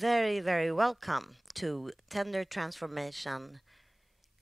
very, very welcome to Tender Transformation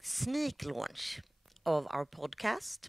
sneak launch of our podcast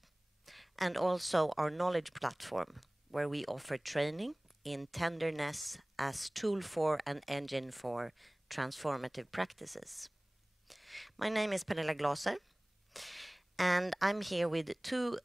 and also our knowledge platform where we offer training in tenderness as tool for and engine for transformative practices. My name is Pernilla Glaser, and I'm here with two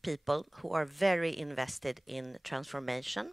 people who are very invested in transformation,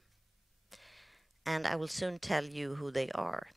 and I will soon tell you who they are.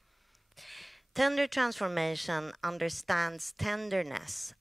Tender transformation understands tenderness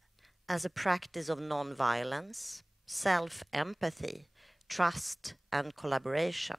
as a practice of non-violence, self-empathy, trust, and collaboration.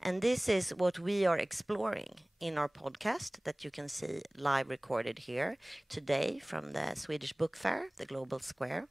And this is what we are exploring in our podcast that you can see live recorded here today from the Swedish Book Fair, the Global Square,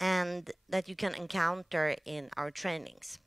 and that you can encounter in our trainings.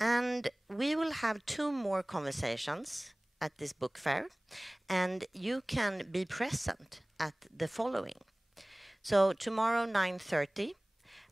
And we will have two more conversations at this book fair, and you can be present at the following. So tomorrow, 9.30,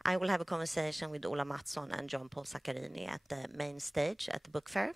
I will have a conversation with Ola Mattsson and John Paul Zaccarini at the main stage at the book fair.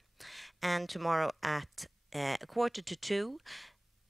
And tomorrow at uh, a quarter to two,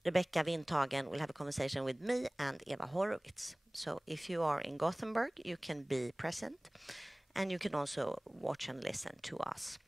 Rebecca Vinthagen will have a conversation with me and Eva Horowitz. So if you are in Gothenburg, you can be present and you can also watch and listen to us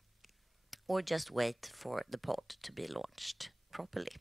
or just wait for the pod to be launched properly.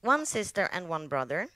One sister and one brother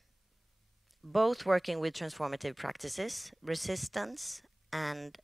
both working with transformative practices, resistance, and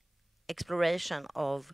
exploration of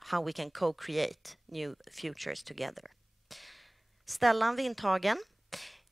how we can co-create new futures together. Stellan Vinthagen,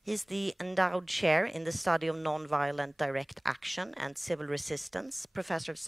he's the endowed chair in the study of nonviolent direct action and civil resistance, professor of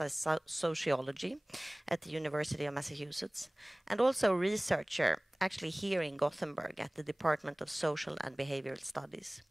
sociology at the University of Massachusetts, and also researcher actually here in Gothenburg at the Department of Social and Behavioral Studies.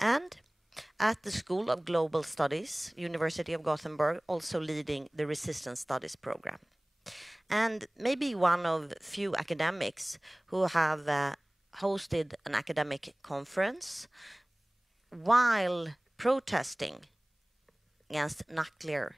And at the School of Global Studies, University of Gothenburg, also leading the Resistance Studies program. And maybe one of few academics who have uh, hosted an academic conference while protesting against nuclear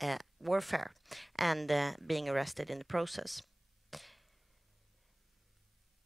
uh, warfare and uh, being arrested in the process.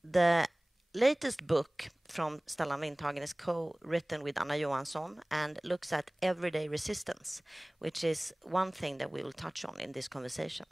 The latest book from Stellan Vinthagen is co-written with Anna Johansson and looks at everyday resistance, which is one thing that we will touch on in this conversation.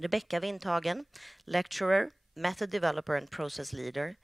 Rebecca Vinthagen, lecturer, method developer, and process leader,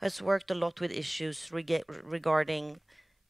has worked a lot with issues reg regarding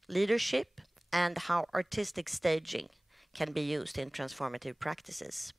leadership and how artistic staging can be used in transformative practices.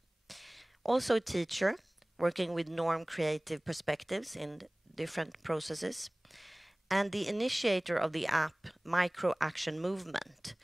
Also a teacher, working with norm creative perspectives in different processes, and the initiator of the app Micro Action Movement,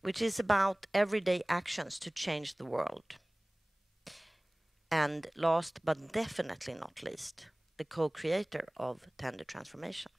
which is about everyday actions to change the world. And last but definitely not least, the co-creator of Tender Transformation.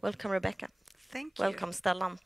Welcome, Rebecca. Thank you. Welcome, Stellan.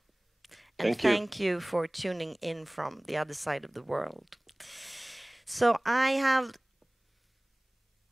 And thank, thank you. you for tuning in from the other side of the world. So I have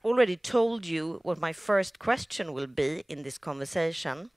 already told you what my first question will be in this conversation,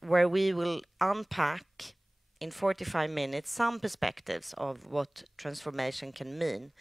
where we will unpack in 45 minutes some perspectives of what transformation can mean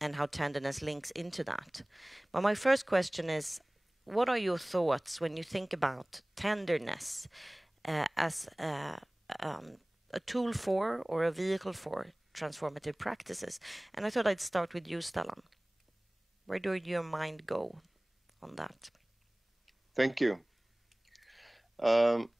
and how tenderness links into that. But my first question is, what are your thoughts when you think about tenderness uh, as uh, um, a tool for or a vehicle for transformative practices? And I thought I'd start with you, Stellan. Where do your mind go on that? Thank you. Um,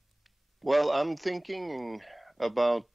well, I'm thinking about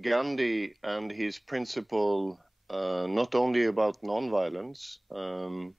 Gandhi and his principle uh, not only about nonviolence, um,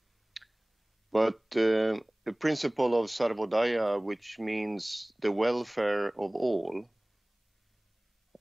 but uh, the principle of Sarvodaya, which means the welfare of all,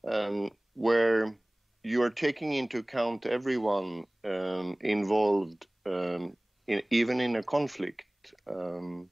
um, where you are taking into account everyone um, involved um, in, even in a conflict, um,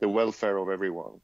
the welfare of everyone.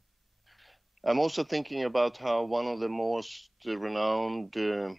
I'm also thinking about how one of the most renowned uh,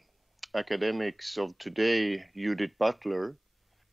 academics of today, Judith Butler,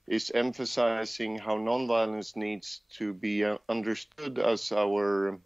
is emphasizing how nonviolence needs to be uh, understood as our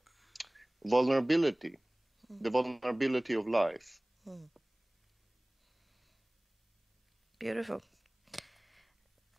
vulnerability, mm. the vulnerability of life. Mm. Beautiful.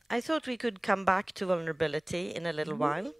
I thought we could come back to vulnerability in a little while.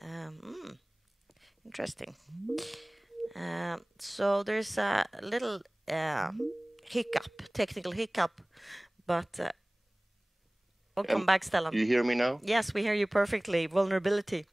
Um, mm, interesting. Uh, so there's a little uh, hiccup, technical hiccup, but uh, welcome Um, back, Stellan. You hear me now? Yes, we hear you perfectly. Vulnerability.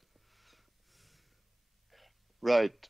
Right.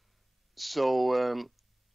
So um,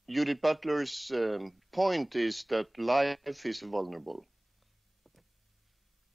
Judith Butler's um, point is that life is vulnerable.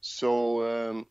So um,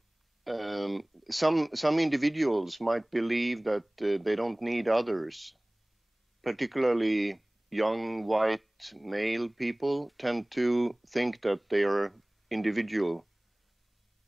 um, some some individuals might believe that uh, they don't need others, particularly young white male people tend to think that they are individual,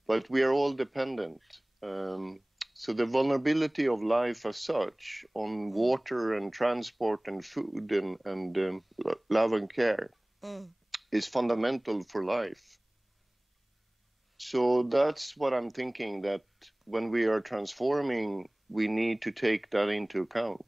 but we are all dependent. Um, so the vulnerability of life as such on water and transport and food and, and um, love and care Mm. is fundamental for life. So that's what I'm thinking that when we are transforming, we need to take that into account.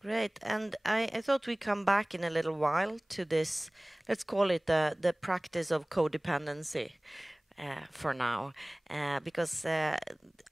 Great. And I, I thought we'd come back in a little while to this, let's call it the, the practice of codependency uh, for now, uh, because uh,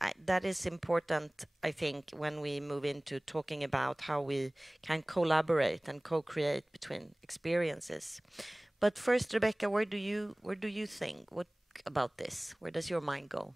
I, that is important, I think, when we move into talking about how we can collaborate and co-create between experiences. But first, Rebecca, where do you where do you think what about this? Where does your mind go?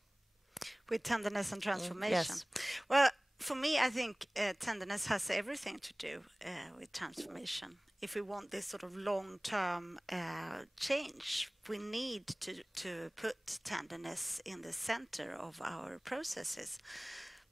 with tenderness and transformation. yes. Well, for me, I think uh, tenderness has everything to do uh, with transformation. If we want this sort of long-term uh, change, we need to to put tenderness in the center of our processes,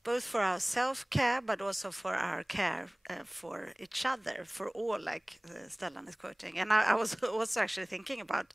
both for our self-care, but also for our care uh, for each other, for all, like uh, Stellan is quoting. And I, I was also actually thinking about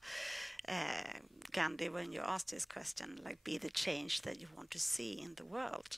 uh, Gandhi when you asked this question, like be the change that you want to see in the world.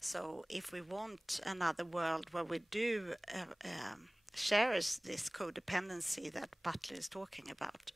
So if we want another world where we do uh, um, this codependency that Butler is talking about,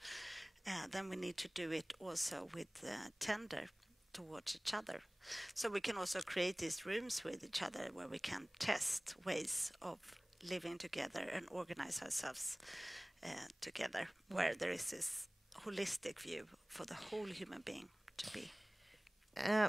uh, then we need to do it also with uh, tender towards each other. So we can also create these rooms with each other where we can test ways of living together and organize ourselves uh, together, where there is this holistic view for the whole human being to be. Uh,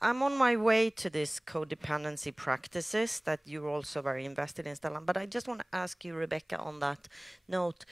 I'm on my way to this codependency practices that you're also very invested in, Stellan. But I just want to ask you, Rebecca, on that note.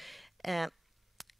Uh,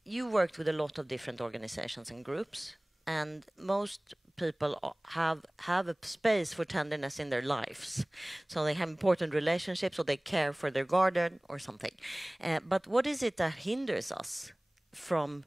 you worked with a lot of different organizations and groups, and most people have have a space for tenderness in their lives. So they have important relationships, or they care for their garden, or something. Uh, but what is it that hinders us from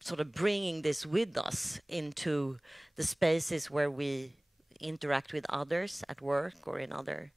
sort of bringing this with us into the spaces where we interact with others at work or in other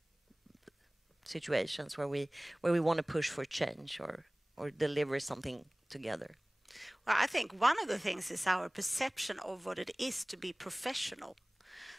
situations where we where we want to push for change or or deliver something together. Well, I think one of the things is our perception of what it is to be professional.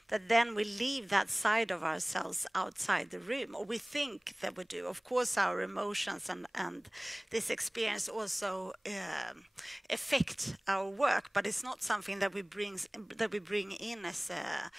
That then we leave that side of ourselves outside the room, or we think that we do. Of course, our emotions and, and this experience also um, affect our work, but it's not something that we brings that we bring in as a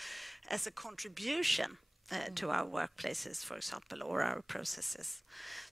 as a contribution uh, to our workplaces, for example, or our processes.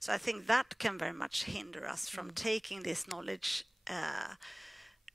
So I think that can very much hinder us from taking this knowledge uh,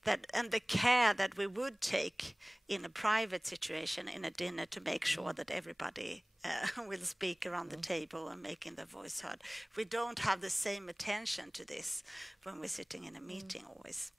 that and the care that we would take in a private situation in a dinner to make sure that everybody uh, will speak around the table and making their voice heard. We don't have the same attention to this when we're sitting in a meeting always.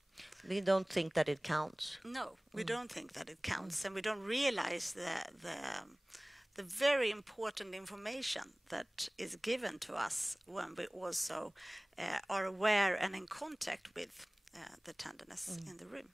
We don't think that it counts. No, we don't think that it counts, and we don't realize the the um, the very important information that is given to us when we also uh, are aware and in contact with uh, the tenderness in the room.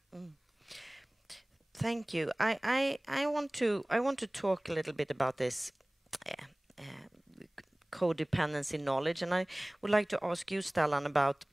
Thank you. I, I, I want to I want to talk a little bit about this uh, uh, codependency knowledge, and I would like to ask you, Stellan, about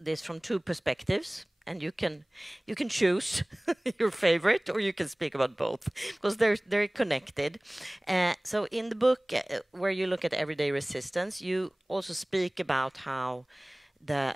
this from two perspectives, and you can you can choose your favorite, or you can speak about both because they're they're connected. Uh, so, in the book uh, where you look at everyday resistance, you also speak about how the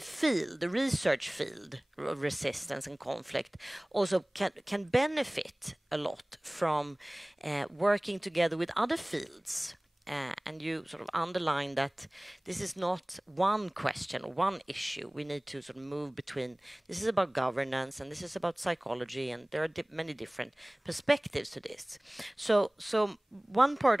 field, the research field of resistance and conflict, also can can benefit a lot from uh, working together with other fields uh, and you sort of underline that this is not one question one issue. We need to sort of move between. This is about governance, and this is about psychology, and there are di many different perspectives to this. So, so one part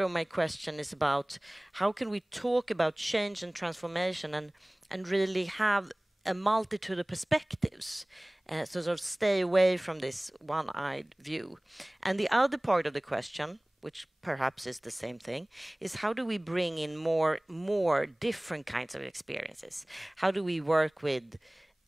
of my question is about how can we talk about change and transformation, and and really have a multitude of perspectives. Uh, so sort of stay away from this one-eyed view. And the other part of the question which perhaps is the same thing, is how do we bring in more more different kinds of experiences? How do we work with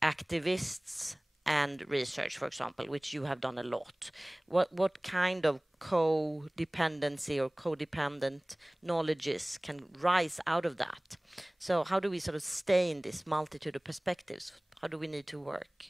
activists and research, for example, which you have done a lot? What what kind of codependency or codependent knowledges can rise out of that? So how do we sort of stay in this multitude of perspectives? How do we need to work?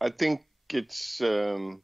I think it's um,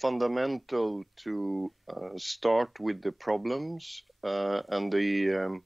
fundamental to uh, start with the problems uh, and the um,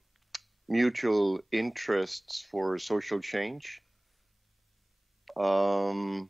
mutual interests for social change. Um,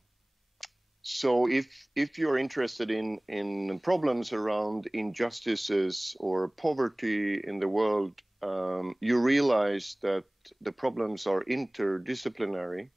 so if if you're interested in in problems around injustices or poverty in the world, um, you realize that the problems are interdisciplinary.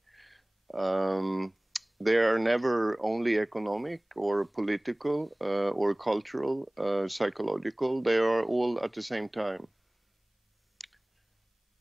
Um, they are never only economic or political uh, or cultural, uh, psychological. They are all at the same time.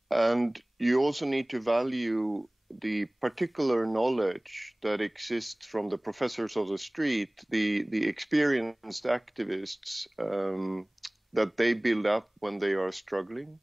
And you also need to value the particular knowledge that exists from the professors of the street, the, the experienced activists um, that they build up when they are struggling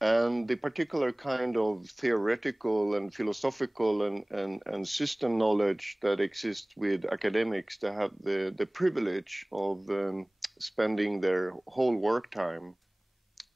and the particular kind of theoretical and philosophical and, and, and system knowledge that exists with academics that have the, the privilege of um, spending their whole work time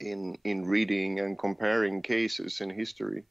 in, in reading and comparing cases in history.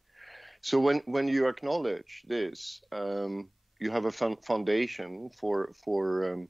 So when, when you acknowledge this, um, you have a foundation for, for um,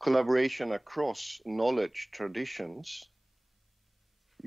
collaboration across knowledge traditions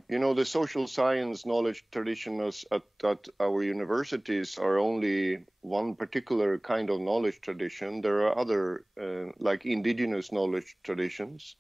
you know, the social science knowledge traditions at, at our universities are only one particular kind of knowledge tradition. There are other, uh, like indigenous knowledge traditions,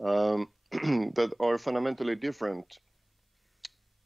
um, that are fundamentally different.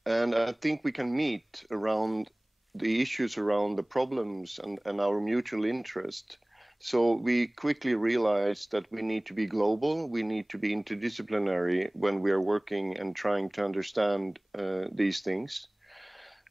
And I think we can meet around the issues around the problems and, and our mutual interest so we quickly realized that we need to be global, we need to be interdisciplinary when we are working and trying to understand uh, these things.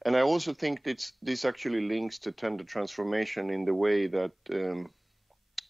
And I also think that this actually links to tender transformation in the way that um,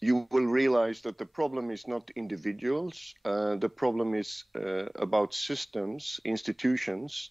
you will realize that the problem is not individuals, uh, the problem is uh, about systems, institutions,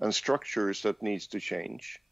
and structures that needs to change.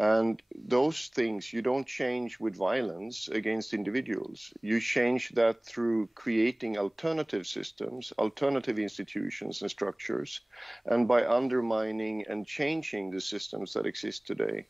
And those things you don't change with violence against individuals. You change that through creating alternative systems, alternative institutions and structures, and by undermining and changing the systems that exist today.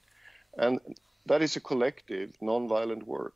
And that is a collective, non-violent work.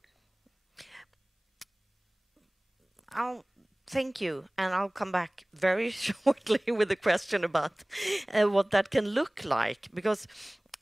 I'll thank you, and I'll come back very shortly with a question about uh, what that can look like, because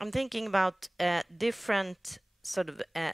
I'm thinking about uh, different sort of. Uh,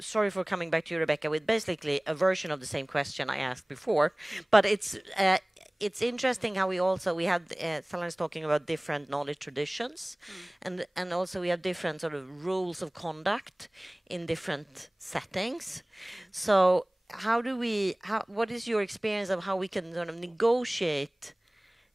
sorry for coming back to you, Rebecca, with basically a version of the same question I asked before, but it's uh, it's interesting how we also we had uh, talking about different knowledge traditions, mm. and and also we have different sort of rules of conduct in different settings. So how do we? How what is your experience of how we can sort of negotiate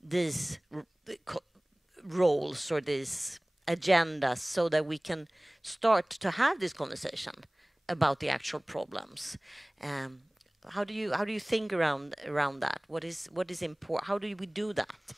these roles or these agendas so that we can start to have this conversation about the actual problems. Um, how do you how do you think around around that? What is what is important? How do we do that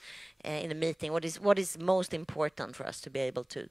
uh, in a meeting? What is what is most important for us to be able to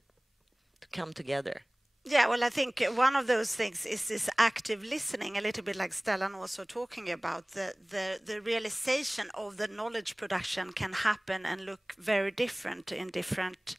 to come together? Yeah, well, I think one of those things is this active listening, a little bit like Stellan also talking about. The, the, the realization of the knowledge production can happen and look very different in different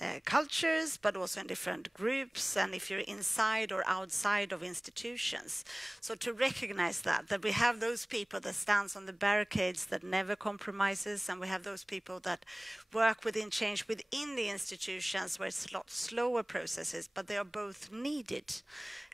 uh, cultures, but also in different groups, and if you're inside or outside of institutions. So to recognize that, that we have those people that stands on the barricades that never compromises, and we have those people that work within change within the institutions where it's a lot slower processes, but they are both needed.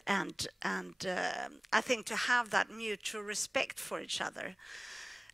And, and uh, I think to have that mutual respect for each other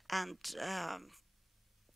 and um,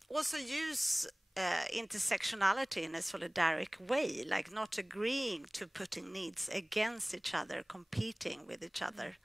also use uh, intersectionality in a solidaric way, like not agreeing to putting needs against each other, competing with each other,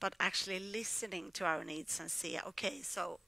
but actually listening to our needs and see, okay, so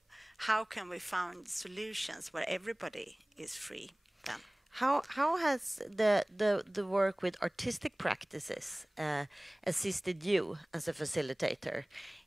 how can we find solutions where everybody is free then? How how has the the, the work with artistic practices uh, assisted you as a facilitator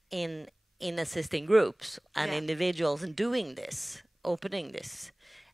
in in assisting groups and Yeah. individuals in doing this, opening this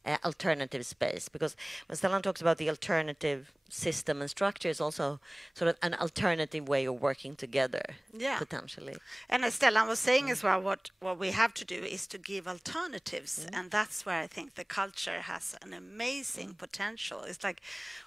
uh, alternative space? Because when Stellan talks about the alternative system and structure, it's also sort of an alternative way of working together, Yeah. potentially. And as Stellan was saying as well, what, what we have to do is to give alternatives. And that's where I think the culture has an amazing potential. It's like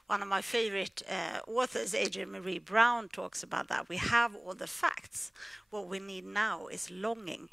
one of my favorite uh, authors, Adrienne Maree Brown, talks about that. We have all the facts. What we need now is longing.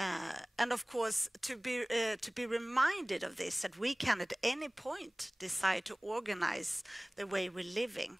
Uh, and of course, to be uh, to be reminded of this, that we can at any point decide to organize the way we're living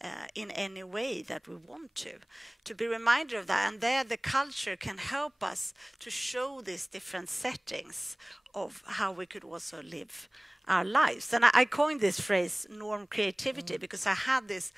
uh, in any way that we want to. To be reminded of that, and there the culture can help us to show these different settings of how we could also live our lives. And I, I coined this phrase "norm creativity" because I had this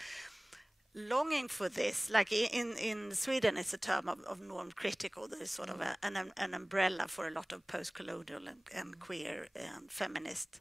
longing for this. Like in, in Sweden, it's a term of, of norm critical. There's sort of mm. a, an, an umbrella for a lot of post colonial and, and mm. queer and feminist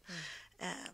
uh,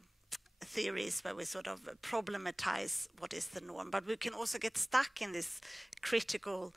theories where we sort of problematize what is the norm. But we can also get stuck in this critical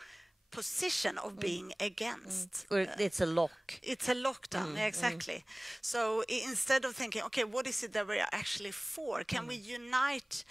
position of being against. Or uh, it's a lock. It's a lockdown, yeah, exactly. So instead of thinking, okay, what is it that we're actually for? Can we unite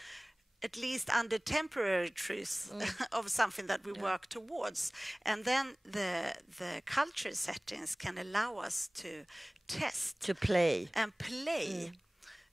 at least under temporary truths of something that we work towards? And then the the culture settings can allow us to test To play. and play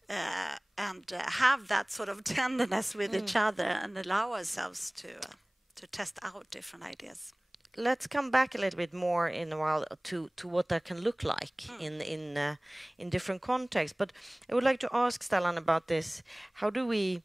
uh, and uh, have that sort of tenderness with each other and allow ourselves to uh, to test out different ideas. let's come back a little bit more in a while to, to what that can look like in in uh, in different contexts. But I would like to ask Stellan about this. How do we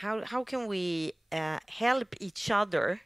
how how can we uh, help each other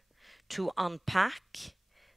to unpack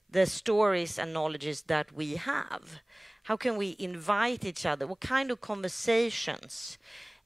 the stories and knowledges that we have? How can we invite each other? What kind of conversations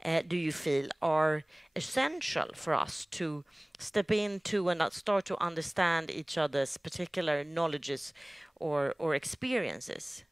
uh, do you feel are essential for us to step into and start to understand each other's particular knowledges or, or experiences?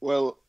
Well,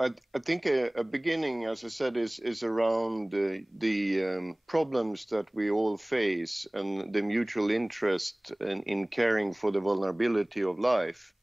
I, I think a, a beginning, as I said, is is around the, the um, problems that we all face and the mutual interest in, in caring for the vulnerability of life.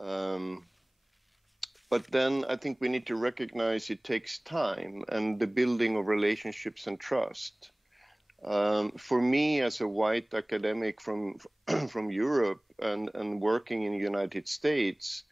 Um, but then I think we need to recognize it takes time and the building of relationships and trust. Um, for me, as a white academic from from Europe and, and working in the United States,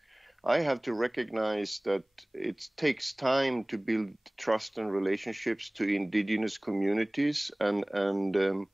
I have to recognize that it takes time to build trust and relationships to indigenous communities and and um,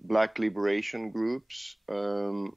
black liberation groups. Um,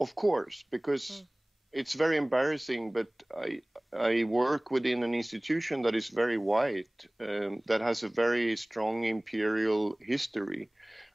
of course, because it's very embarrassing, but I I work within an institution that is very white, um, that has a very strong imperial history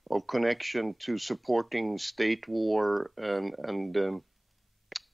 of connection to supporting state war and and um,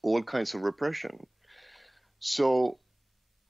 all kinds of repression. So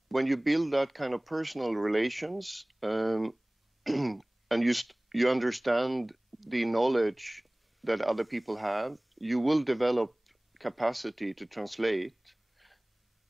when you build that kind of personal relations um, and you st- you understand the knowledge that other people have, you will develop capacity to translate.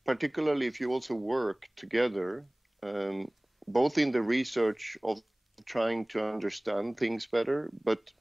Particularly if you also work together, um, both in the research of trying to understand things better, but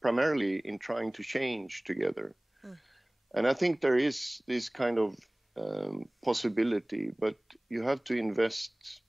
primarily in trying to change together. And I think there is this kind of um, possibility, but you have to invest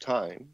time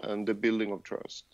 and the building of trust.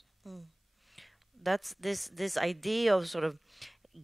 That's this this idea of sort of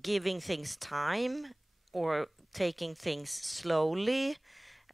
giving things time or taking things slowly,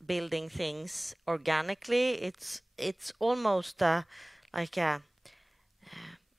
building things organically. It's it's almost a, like a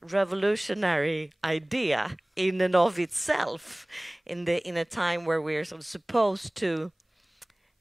revolutionary idea in and of itself in the in a time where we're sort of supposed to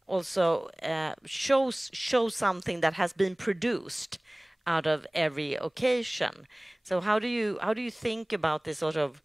also uh, show show something that has been produced out of every occasion. So how do you how do you think about this sort of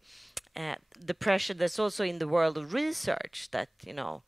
uh, the pressure that's also in the world of research that you know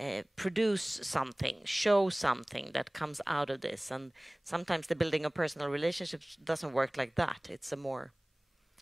uh, produce something, show something that comes out of this. And sometimes the building of personal relationships doesn't work like that. It's a more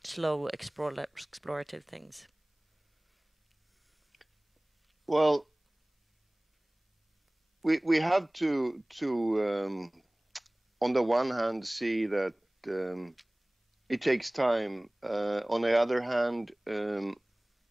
slow, explorative things. Well, we we have to to um, on the one hand see that um, it takes time. Uh, on the other hand, um,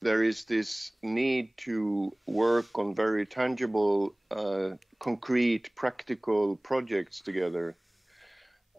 there is this need to work on very tangible, uh, concrete, practical projects together.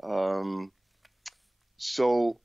Um, so,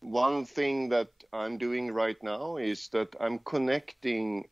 one thing that I'm doing right now is that I'm connecting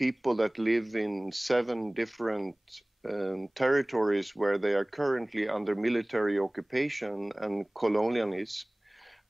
people that live in seven different um, territories where they are currently under military occupation and colonialism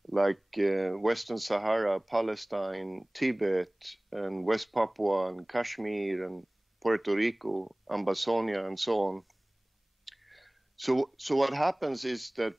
like uh, Western Sahara, Palestine, Tibet, and West Papua, and Kashmir, and Puerto Rico, Ambazonia, and so on. So, so what happens is that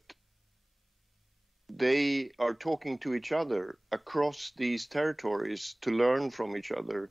they are talking to each other across these territories to learn from each other.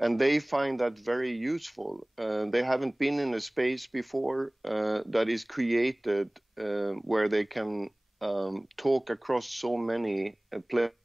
And they find that very useful. Uh, they haven't been in a space before uh, that is created uh, where they can um, talk across so many uh,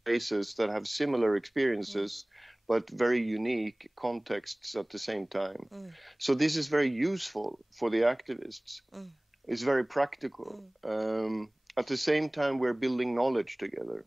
places that have similar experiences. Mm. But very unique contexts at the same time. Mm. So, this is very useful for the activists. Mm. It's very practical. Mm. Um, at the same time, we're building knowledge together.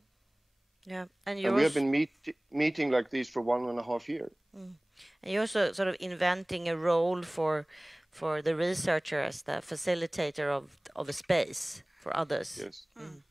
Yeah, and, and we have been meet, meeting like this for one and a half year. Mm. And you're also sort of inventing a role for for the researcher as the facilitator of of a space for others. Yes. Mm.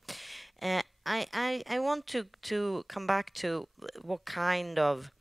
Uh, I, I I want to to come back to what kind of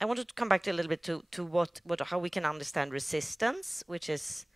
I wanted to come back to a little bit to to what what how we can understand resistance, which is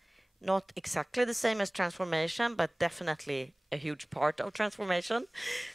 not exactly the same as transformation, but definitely a huge part of transformation.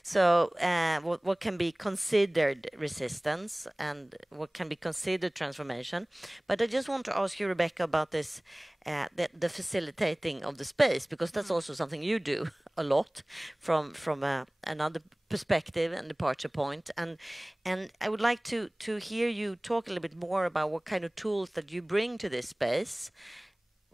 So, uh, what, what can be considered resistance and what can be considered transformation? But I just want to ask you, Rebecca, about this uh, the, the, facilitating of the space, because that's mm. also something you do a lot from from uh, another perspective and departure point. And and I would like to to hear you talk a little bit more about what kind of tools that you bring to this space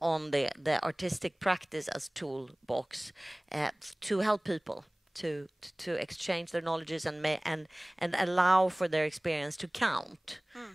on the, the artistic practice as toolbox uh, to help people to, to exchange their knowledges and may, and and allow for their experience to count. Hmm.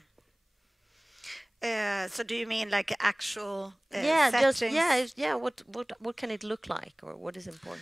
Uh, so do you mean like actual uh, yeah settings? just yeah yeah what what what can it look like or what is important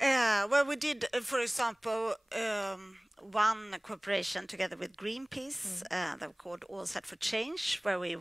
uh, well we did uh, for example um, one cooperation together with Greenpeace mm. uh, that we called All Set for Change, where we uh,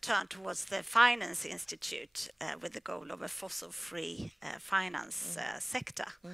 turned towards the Finance Institute uh, with the goal of a fossil-free uh, finance mm. Uh, sector. Mm.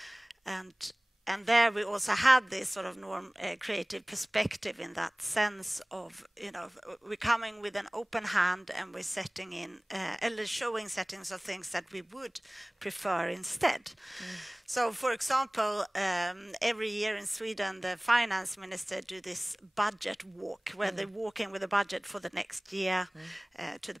And and there we also had this sort of norm uh, creative perspective in that sense of you know we're coming with an open hand and we're setting in uh, showing settings of things that we would prefer instead. Mm. So, for example, um, every year in Sweden, the finance minister do this budget walk, where mm. they walk in with a budget for the next year mm. uh, to the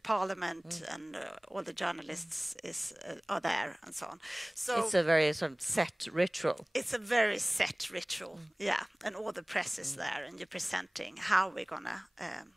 parliament, mm. and uh, all the journalists is uh, are there, and so on. So it's a very sort of set ritual. It's a very set ritual, mm. yeah, and all the press is mm. there, and you're presenting how we're gonna, um,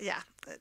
yeah, uh,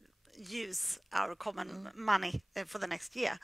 use our common mm. money uh, for the next year.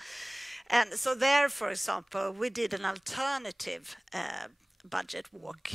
And so there, for example, we did an alternative uh, budget walk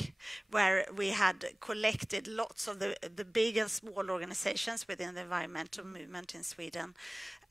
where we had collected lots of the, the big and small organizations within the environmental movement in Sweden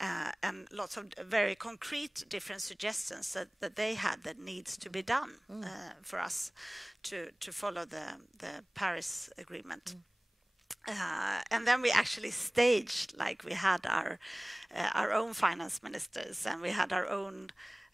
uh, and lots of very concrete different suggestions that, that they had that needs to be done mm. uh, for us to, to follow the, the Paris Agreement. Mm. Uh, and then we actually staged like we had our uh, our own finance ministers and we had our own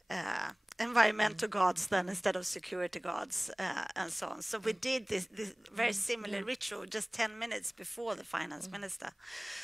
uh, environmental guards then instead of security guards uh, and so on. So we did this, this very similar ritual just 10 minutes before the finance mm. minister.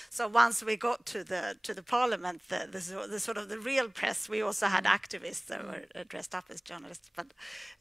So once we got to the to the parliament, the, the, the sort of the real press, we also had activists that were uh, dressed up as journalists, but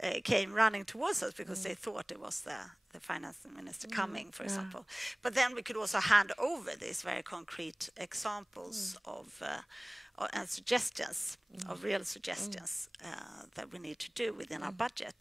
uh, came running towards us because they thought it was the the finance minister coming, for yeah. example. But then we could also hand over these very concrete examples mm. of uh, and suggestions, mm. of real suggestions mm. uh, that we need to do within our mm. budget.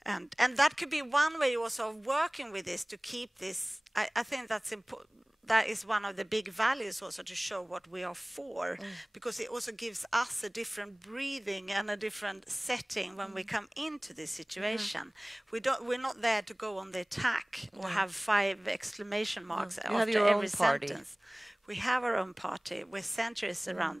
and and that could be one way also of working with this to keep this i, I think that's important that is one of the big values also to show what we are for mm. because it also gives us a different breathing and a different setting when mm. we come into this situation yeah. we don't we're not there to go on the attack or have five exclamation marks no. after every sentence we have our own party. We're centuries mm. around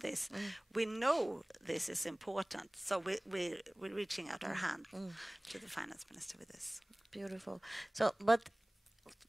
this. Mm. We know this is important, so we, we, we're reaching out our mm. hand mm. to the finance minister with this. Beautiful. So, but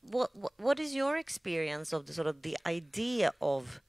what, what is your experience of the sort of the idea of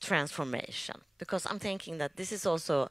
transformation? Because I'm thinking that this is also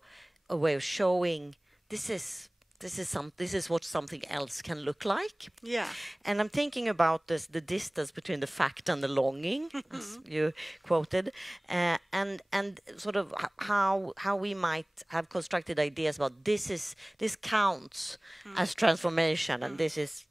a way of showing this is this is some this is what something else can look like yeah and i'm thinking about this the distance between the fact and the longing as you quoted uh, and and sort of how how we might have constructed ideas about this is this counts mm. as transformation mm. and this is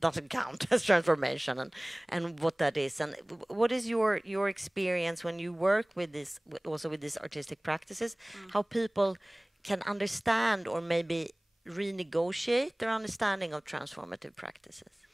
doesn't count as transformation and and what that is and what is your your experience when you work with this also with these artistic practices mm. how people can understand or maybe renegotiate their understanding of transformative practices?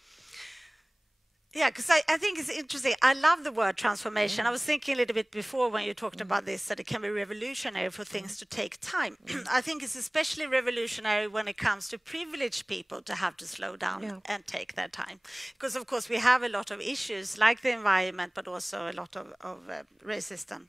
Yeah, because I, I, think it's interesting. I love the word transformation. Mm. I was thinking a little bit before when you talked mm. about this that it can be revolutionary for things mm. to take time. Mm. I think it's especially revolutionary when it comes to privileged people to have to slow down yeah. and take their time. Because, of course, we have a lot of issues like the environment, but also a lot of, of uh, racism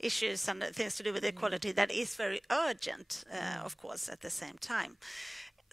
issues and things to do with equality that is very urgent, uh, of course, at the same time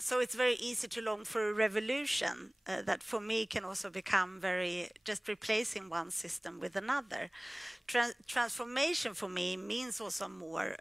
so it's very easy to long for a revolution uh, that for me can also become very just replacing one system with another. Tra transformation for me means also more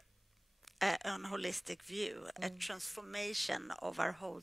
uh, an holistic view, mm. a transformation of our whole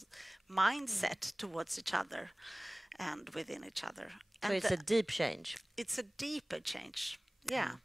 mindset mm. towards each other and within each other. So and it's a deep change. It's a deeper change, yeah. Mm.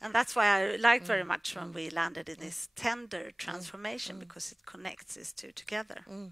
And that's why I liked very mm. much when we landed in this tender transformation mm. because it connects these two together. Mm.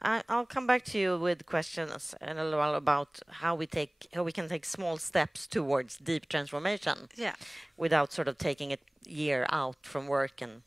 I, will come back to you with questions in a little while about how we take how we can take small steps towards deep transformation. Yeah. Without sort of taking a year out from work and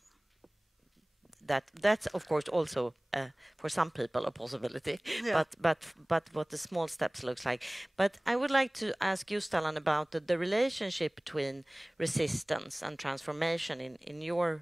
that that's of course also uh, for some people a possibility yeah. but but but what the small steps looks like but i would like to ask you Stellan about the, the relationship between resistance and transformation in in your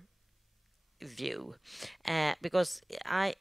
view uh, because i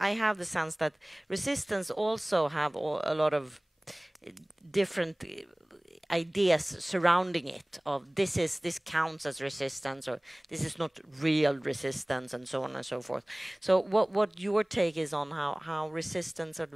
i have the sense that resistance also have a lot of different ideas surrounding it of this is this counts as resistance or this is not real resistance and so on and so forth. So what what your take is on how how resistance or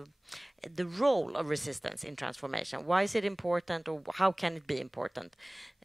the role of resistance in transformation? Why is it important or how can it be important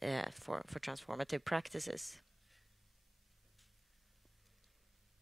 uh, for for transformative practices?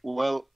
Well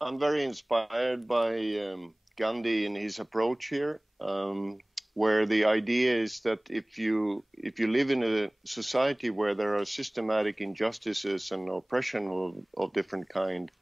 i'm very inspired by um, gandhi and his approach here. Um, where the idea is that if you if you live in a society where there are systematic injustices and oppression of, of different kind,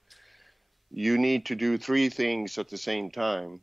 you need to do three things at the same time,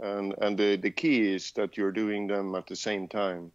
and and the, the key is that you're doing them at the same time.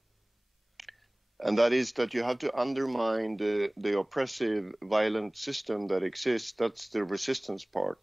And that is that you have to undermine the, the oppressive, violent system that exists. That's the resistance part.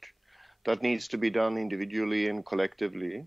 That needs to be done individually and collectively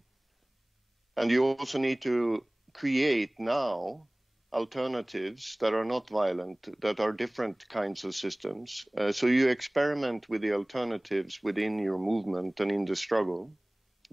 and you also need to create now alternatives that are not violent, that are different kinds of systems. Uh, so you experiment with the alternatives within your movement and in the struggle.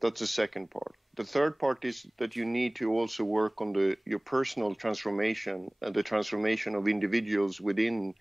That's the second part. The third part is that you need to also work on the, your personal transformation and the transformation of individuals within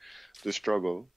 the struggle,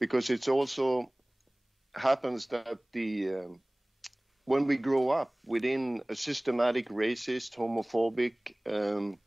because it's also happens that the um, when we grow up within a systematic racist, homophobic um,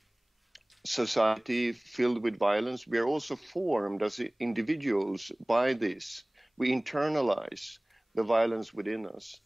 society filled with violence, we are also formed as individuals by this. We internalize the violence within us.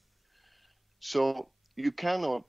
So you cannot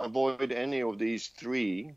avoid any of these three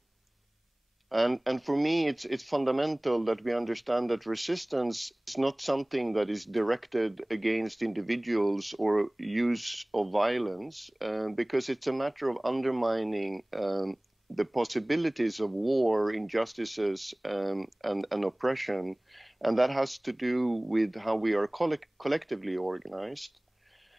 and, and for me, it's, it's fundamental that we understand that resistance is not something that is directed against individuals or use of violence, uh, because it's a matter of undermining um, the possibilities of war, injustices, um, and, and oppression. And that has to do with how we are collect- collectively organized.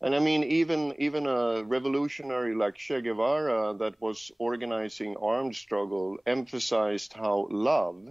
And I mean, even even a revolutionary like Che Guevara that was organizing armed struggle emphasized how love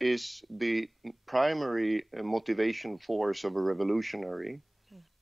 is the primary motivation force of a revolutionary.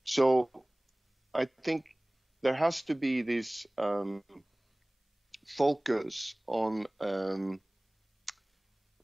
So I think there has to be this um, focus on um,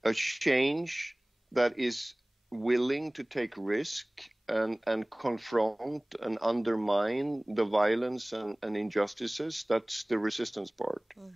a change that is willing to take risk and, and confront and undermine the violence and, and injustices. That's the resistance part. Mm.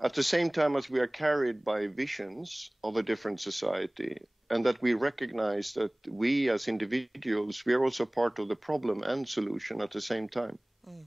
At the same time as we are carried by visions of a different society, and that we recognize that we as individuals, we are also part of the problem and solution at the same time. Mm.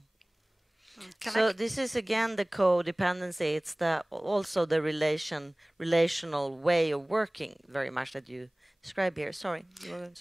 Can so I... this is again the codependency. It's the also the relation relational way of working very much that you describe here. Sorry.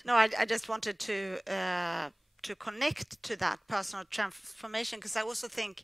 No, I, I just wanted to uh, to connect to that personal transformation because I also think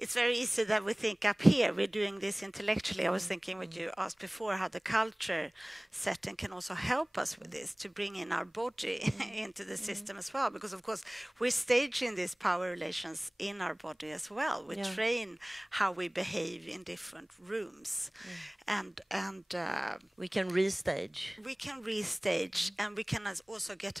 it's very easy that we think up here we're doing this intellectually. I was thinking what you asked before, how the culture setting can also help us with this to bring in our body into the system as well. Because of course we're staging these power relations in our body as well. We yeah. train how we behave in different rooms, mm. and and uh, we can restage. We can restage, mm. and we can also get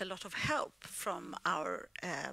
a lot of help from our uh,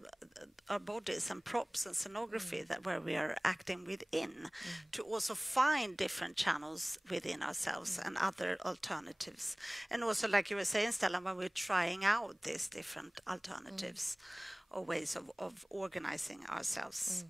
our bodies and props and scenography mm. that where we are acting acting within mm. to also find different channels within ourselves mm. and other alternatives. And also, like you were saying, Stellan, when we're trying out these different alternatives mm. or ways of, of organizing ourselves mm.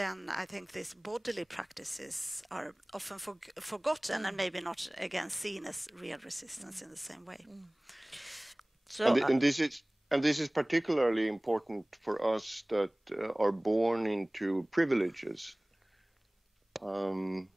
then I think these bodily practices are often for, forgotten mm. and maybe not again seen as real resistance mm. in the same way. Mm. So, and, and, this is and this is particularly important for us that uh, are born into privileges. Um,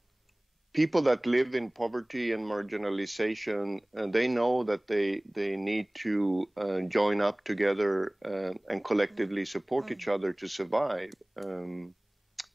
people that live in poverty and marginalization, uh, they know that they they need to uh, join up together uh, and collectively support mm-hmm. each other to survive. Um,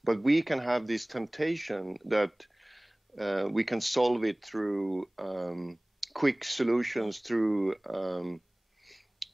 but we can have this temptation that uh, we can solve it through um, quick solutions, through um,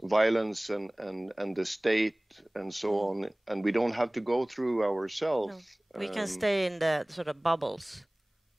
violence and, and, and the state and so mm. on, and we don't have to go through ourselves. No. We um, can stay in the sort of bubbles.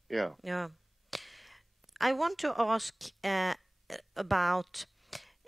Yeah. Yeah. I want to ask uh, about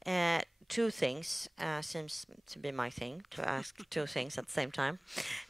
uh, two things. Uh, seems to be my thing to ask two things at the same time.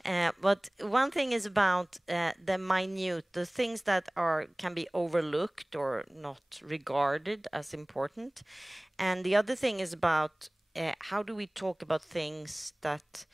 Uh, but one thing is about uh, the minute, the things that are can be overlooked or not regarded as important, and the other thing is about uh, how do we talk about things that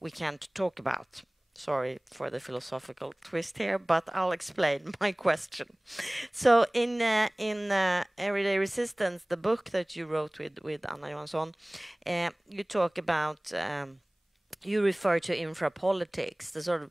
we can't talk about? Sorry for the philosophical twist here, but I'll explain my question. So, in uh, in uh, Everyday Resistance, the book that you wrote with with Anna Johansson, uh, you talk about um, you refer to infra politics, the sort of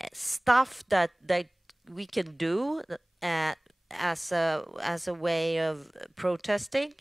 uh, stuff that that we can do uh, as a as a way of protesting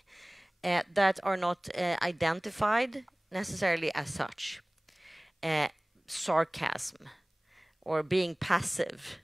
uh, that are not identified necessarily as such. Uh, sarcasm or being passive.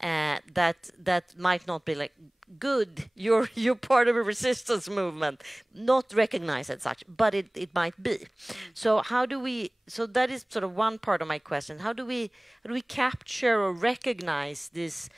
Uh, that that might not be like good. You're you're part of a resistance movement, not recognized as such, but it, it might be. So how do we? So that is sort of one part of my question. How do we how do we capture or recognize these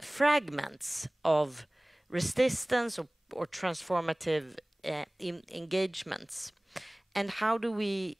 fragments of resistance or, or transformative uh, engagements and how do we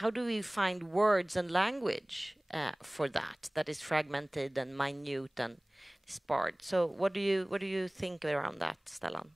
how do we find words and language uh, for that that is fragmented and minute and sparse so what do you what do you think around that stellan?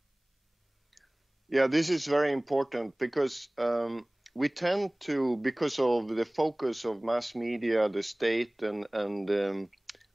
Yeah this is very important because um, we tend to because of the focus of mass media the state and and um,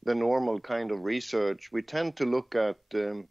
the normal kind of research we tend to look at um,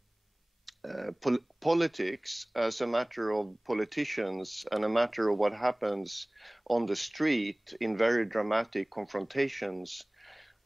uh, pol- politics as a matter of politicians and a matter of what happens on the street in very dramatic confrontations.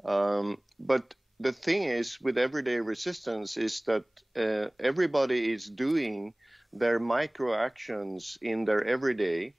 Um, but the thing is, with everyday resistance, is that uh, everybody is doing their micro actions in their everyday.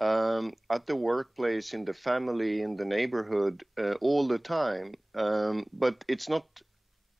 Um, at the workplace, in the family, in the neighborhood, uh, all the time. Um, but it's not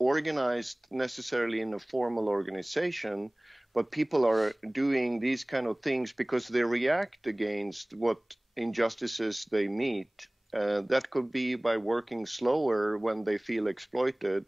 organized necessarily in a formal organization, but people are doing these kind of things because they react against what injustices they meet. Uh, that could be by working slower when they feel exploited,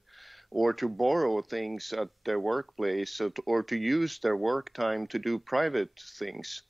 or to borrow things at their workplace, or to, use their work time to do private things.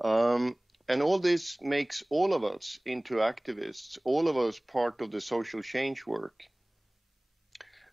Um, and all this makes all of us into activists, all of us part of the social change work.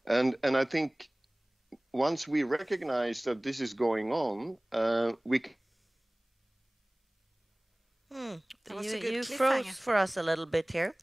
And, and I think once we recognize that this is going on, uh, we Hmm. You, you froze for us a little bit here.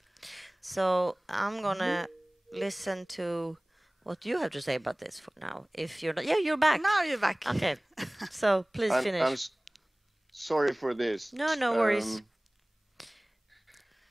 So I'm gonna listen to what you have to say about this for now. If you're not, yeah, you're back. Now you're back. Okay. so please I'm, finish. I'm s- sorry for this. No, no worries. Um,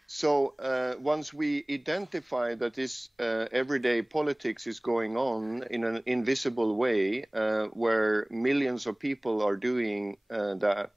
so uh, once we identify that this uh, everyday politics is going on in an invisible way, uh, where millions of people are doing uh, that,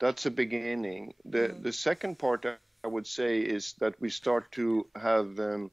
that's a beginning. The the second part I- I would say is that we start to have um,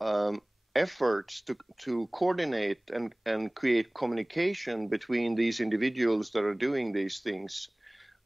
um, efforts to to coordinate and and create communication between these individuals that are doing these things.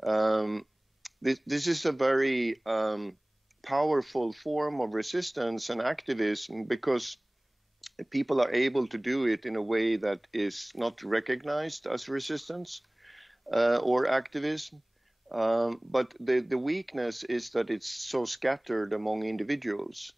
Um, this, this is a very um, powerful form of resistance and activism because people are able to do it in a way that is not recognized as resistance uh, or activism. Um, but the, the weakness is that it's so scattered among individuals.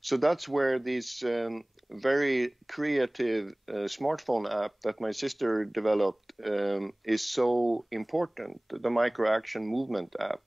So that's where this um, very creative uh, smartphone app that my sister developed um, is so important, the Micro Action Movement app.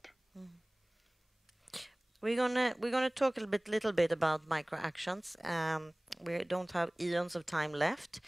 We're gonna we're gonna talk a little bit little bit about micro actions. Um, we don't have eons of time left,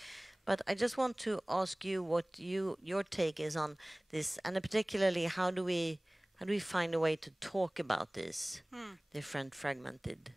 but I just want to ask you what you your take is on this, and particularly how do we how do we find a way to talk about this different fragmented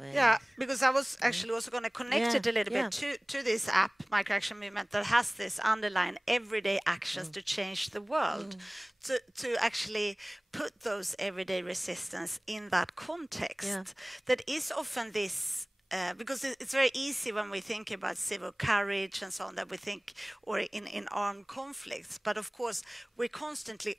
ways? Yeah, because I was actually also going to connect Yeah, it a little yeah. bit to, to this app, Micro Action Movement, that has this underlying everyday actions Mm. to change the world. To, to actually put those everyday resistance in that context. Yeah. That is often this. Uh, because it- it's very easy when we think about civil courage and so on that we think, or in, in armed conflicts. But of course, we're constantly,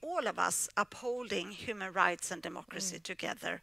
all of us, upholding human rights and democracy Mm. together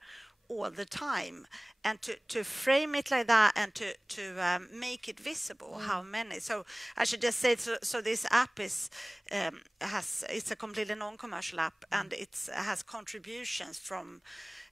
all the time and to, to frame it like that and to, to um, make it visible Mm. how many so i should just say so, so this app is um, has it's a completely non-commercial app Mm. and it has contributions from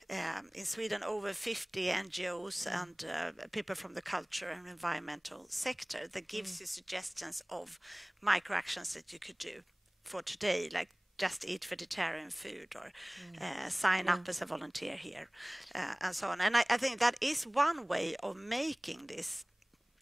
um, in Sweden, over 50 NGOs Mm. and uh, people from the culture and environmental sector that Mm. gives you suggestions of micro actions that you could do for today, like just eat vegetarian food or uh, sign up as a volunteer here uh, and so on. And I, I think that is one way of making this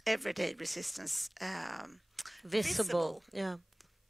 everyday resistance um, visible. visible. Yeah.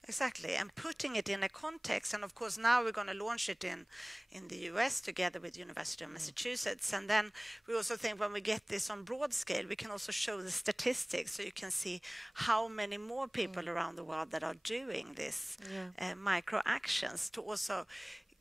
Exactly, and putting it in a context. And of course, now we're going to launch it in, in the US together with University of Massachusetts. And then we also think when we get this on broad scale, we can also show the statistics so you can see how many more people around the world that are doing this Yeah. uh, micro actions to also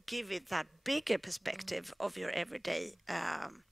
give it that bigger perspective of your everyday um,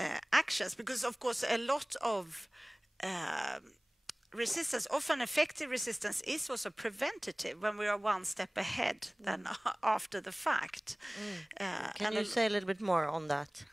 uh, actions. Because, of course, a lot of um, resistance, often effective resistance, is also preventative when we are one step ahead than after the fact. Uh, Can you say a little bit more on that?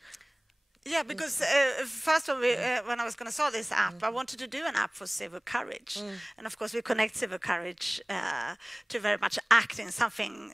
Yeah, because uh, first when, we, uh, when I was going to start this app, I wanted to do an app for civil courage, and of course we connect civil courage uh, to very much acting. Something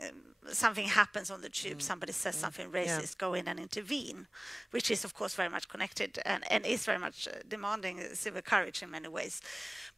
something happens on the tube, somebody says something racist, go in and intervene, which is of course very much connected and, and is very much uh, demanding civil courage in many ways.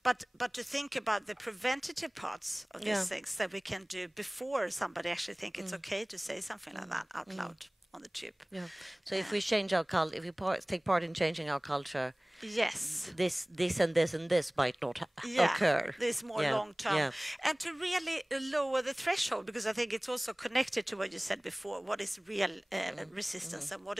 But but to think about the preventative parts of Yeah. these things that we can do before somebody actually think it's okay to say something like that out loud on the chip. Yeah. So if we change our culture, if we part, take part in changing our culture, Yes. this, this, and this, and this might not yeah, occur. this more Yeah, long term. yeah. And to really uh, lower the threshold, because I think it's also connected to what you said before what is real uh, Mm-hmm. resistance and what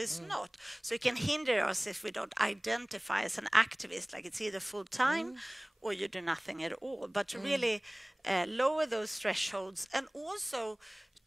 is not. So it can hinder us if we don't identify as an activist, like it's either full time or you do nothing at all. But to Mm. really uh, lower those thresholds and also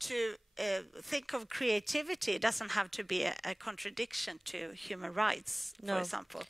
to uh, think of creativity it doesn't have to be a, a contradiction to human rights, No. for example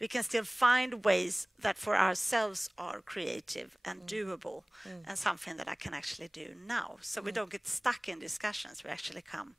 we can still find ways that for ourselves are creative and Mm. doable and something that I can actually do now. So Mm. we don't get stuck in discussions. We actually come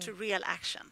to real action.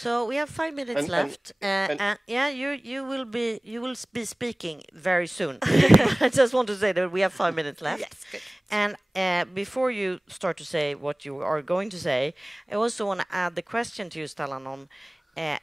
So we have five minutes And- and- left. uh, and- and yeah, you you will be you will be speaking very soon. I just want to say that we have five minutes left. Yes, good. And uh, before you start to say what you are going to say, I also want to add the question to you, Stellan, on uh,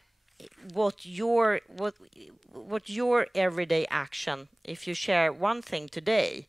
what your what what your everyday action, if you share one thing today,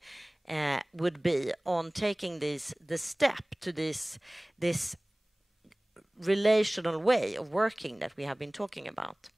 uh, would be on taking this the step to this this relational way of working that we have been talking about.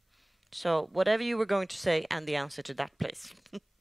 So whatever you were going to say and the answer to that, please.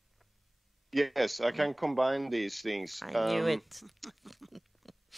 Yes, I can combine these things. I knew Um, it.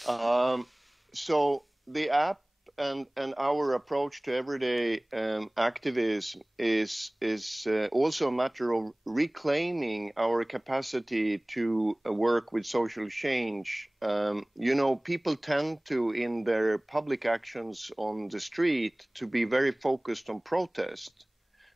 Um, so the app and and our approach to everyday um, activism is is uh, also a matter of reclaiming our capacity to uh, work with social change. Um, you know, people tend to, in their public actions on the street, to be very focused on protest.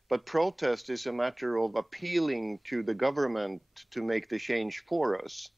But protest is a matter of appealing to the government to make the change for us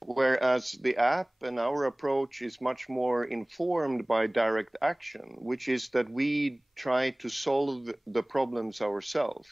whereas the app and our approach is much more informed by direct action, which is that we try to solve the problems ourselves.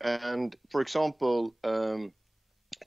And for example, um,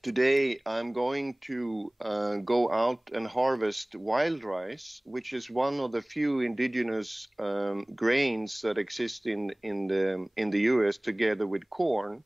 today I'm going to uh, go out and harvest wild rice, which is one of the few indigenous um, grains that exist in in the in the U.S. together with corn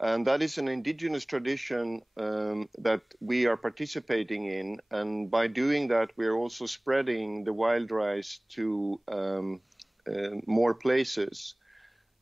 and that is an indigenous tradition um, that we are participating in. And by doing that, we are also spreading the wild rice to um, uh, more places.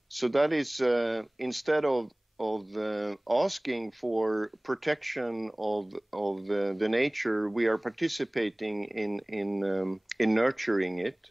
So that is uh, instead of of uh, asking for protection of of uh, the nature, we are participating in in um, in nurturing it,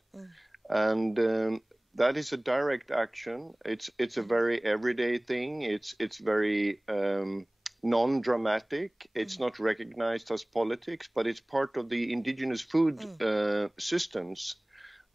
and um, that is a direct action. It's it's a very everyday thing. It's it's very um, non-dramatic. It's not recognized as politics, but it's part of the indigenous food uh, systems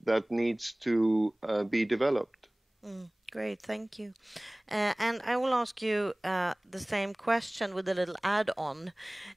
that needs to uh, be developed. Great, thank you. Uh, and I will ask you uh, the same question with a little add-on,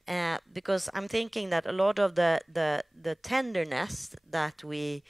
uh, because I'm thinking that a lot of the the, the tenderness that we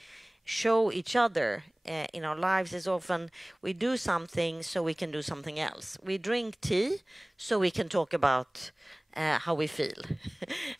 show each other uh, in our lives is often we do something so we can do something else. We drink tea so we can talk about uh, how we feel,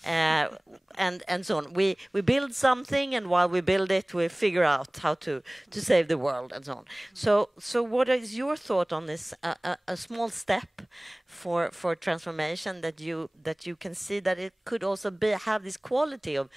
uh, and and so on. We we build something, and while we build it, we figure out how to to save the world, and so on. So so what is your thought on this? Uh, a, a small step for for transformation that you that you can see that it could also be have this quality of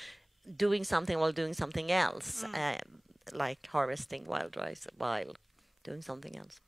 doing something while doing something else, uh, like harvesting wild rice while doing something else.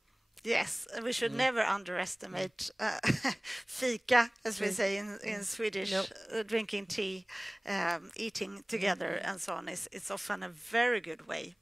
Yes, we should never underestimate uh, fika, as we say in, in Swedish, Nope. uh, drinking tea, um, eating together, and so on. Is it's often a very good way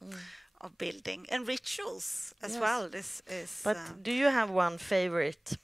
of building and rituals as Yes. well. This is. But uh, do you have one favorite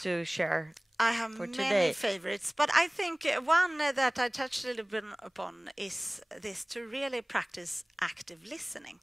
to share? I have many today? favorites, but I think uh, one uh, that I touched a little bit upon is this to really practice active listening,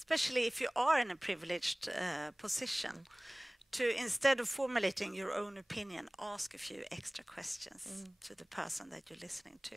especially if you are in a privileged uh, position. To instead of formulating your own opinion, ask a few extra questions to the person that you're listening to.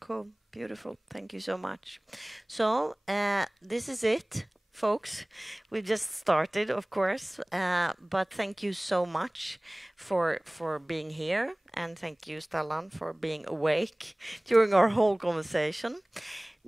Cool, beautiful. Thank you so much. So uh, this is it, folks. We just started, of course, uh, but thank you so much for for being here, and thank you, Stellan, for being awake during our whole conversation.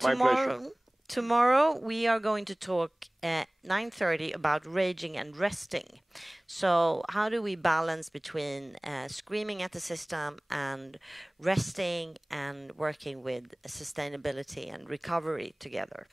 My tomorrow, pleasure. Tomorrow we are going to talk at 9:30 about raging and resting. So how do we balance between uh, screaming at the system and resting and working with sustainability and recovery together?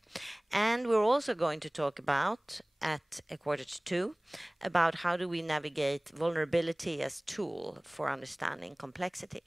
And we're also going to talk about at a quarter to two about how do we navigate vulnerability as tool for understanding complexity.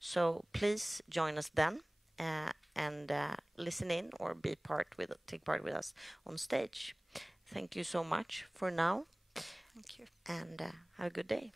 So please join us then uh, and uh, listen in or be part with take part with us on stage. Thank you so much for now Thank you. and uh, have a good day.